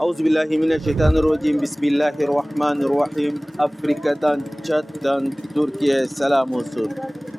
Euzubillahimineşşeytanirracim. Bismillahirrahmanirrahim. Afrika'dan, Çat'tan, Türkiye selam olsun.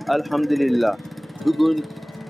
Elhamdülillah. Bugün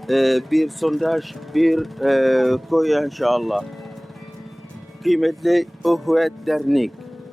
e, bir sondaj, bir e, koy inşallah. Kıymetli Uhvet Dernek.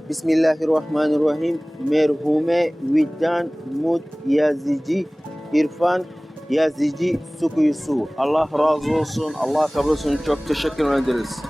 Bismillahirrahmanirrahim. Merhume Vicdan Mut Yazıcı İrfan Yazıcı Sukuyusu. Allah razı olsun. Allah kabul olsun. Çok teşekkür ederiz.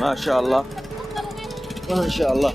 Maşallah. Maşallah.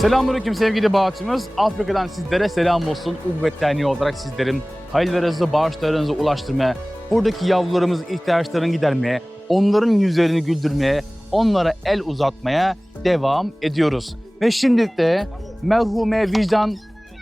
Selamünaleyküm sevgili bağışçımız. Afrika'dan sizlere selam olsun. Uhvet Derneği olarak sizlerin hayırlarınızı, bağışlarınızı ulaştırmaya, buradaki yavrularımızın ihtiyaçlarını gidermeye, onların yüzlerini güldürmeye, onlara el uzatmaya devam ediyoruz. Ve şimdi de merhume vicdan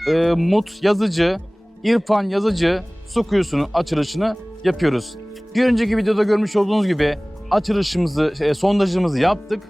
e, Mut yazıcı, İrfan yazıcı su kuyusunun açılışını yapıyoruz. Bir önceki videoda görmüş olduğunuz gibi açılışımızı, e, sondajımızı yaptık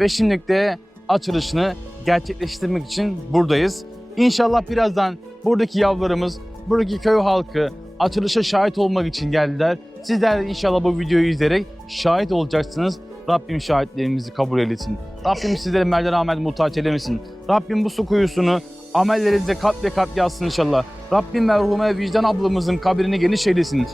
ve şimdi de açılışını gerçekleştirmek için buradayız. İnşallah birazdan buradaki yavrularımız, buradaki köy halkı açılışa şahit olmak için geldiler. Sizler de inşallah bu videoyu izleyerek şahit olacaksınız. Rabbim şahitlerimizi kabul eylesin. Rabbim sizlere merdan rahmet muhtaç eylemesin. Rabbim bu su kuyusunu amellerinize kat ve kat yazsın inşallah. Rabbim merhume vicdan ablamızın kabrini geniş eylesin.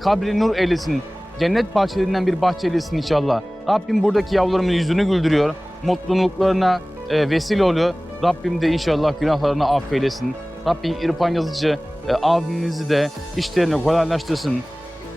Kabrini nur eylesin. Cennet bahçelerinden bir bahçe eylesin inşallah. Rabbim buradaki yavrularımın yüzünü güldürüyor. Mutluluklarına e, vesile oluyor. Rabbim de inşallah günahlarını affeylesin. Rabbim İrfan Yazıcı e, abimizi de işlerini kolaylaştırsın.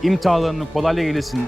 İmtihanlarını kolay eylesin.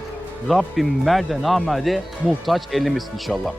Rabbim merde namerde muhtaç eylemesin inşallah.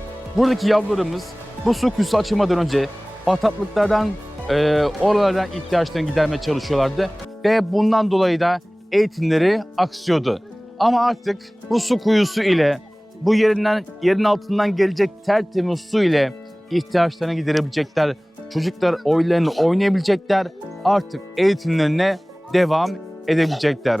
Buradaki yavrularımız bu su kuyusu açılmadan önce bataklıklardan, e, oralardan ihtiyaçlarını gidermeye çalışıyorlardı. Ve bundan dolayı da eğitimleri aksıyordu. Ama artık bu su kuyusu ile bu yerinden yerin altından gelecek tertemiz su ile ihtiyaçlarını giderebilecekler. Çocuklar oyunlarını oynayabilecekler. Artık eğitimlerine devam edebilecekler.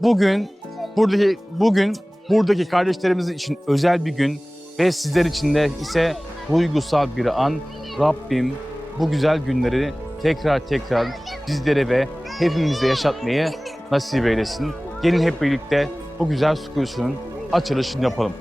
Bugün buradaki bugün buradaki kardeşlerimiz için özel bir gün ve sizler için de ise duygusal bir an. Rabbim bu güzel günleri tekrar tekrar bizlere ve hepimize yaşatmayı nasip eylesin. Gelin hep birlikte bu güzel su kuyusunun açılışını yapalım.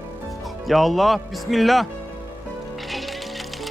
Ya Allah, Bismillah.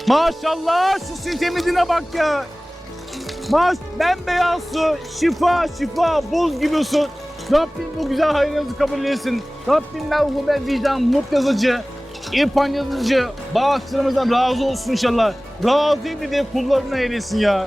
Maşallah şu su temizliğine bak ya. Maş, bembeyaz su, şifa şifa, buz gibi su. Rabbim bu güzel hayrınızı kabul etsin. Rabbim merhume vicdan, mut yazıcı, İrfan yazıcı, bağışlarımızdan razı olsun inşallah. Razıyım bir de kullarına eylesin ya.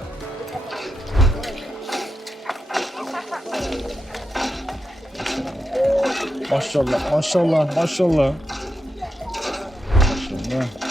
Maşallah, maşallah, maşallah. Maşallah.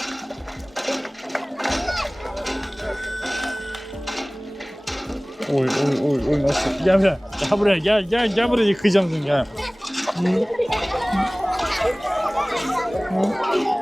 Oy oy oy oy nasıl? Gel buraya. Gel buraya gel gel gel buraya yıkayacağım seni gel.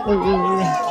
Oy oy oy.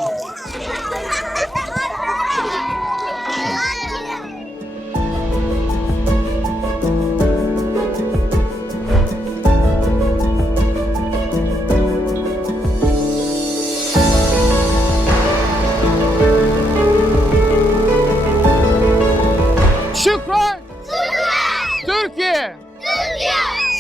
Türkiye!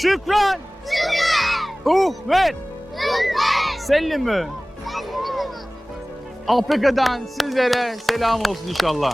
Şükran! Uhvet! Sellimü! Afrika'dan sizlere selam olsun inşallah.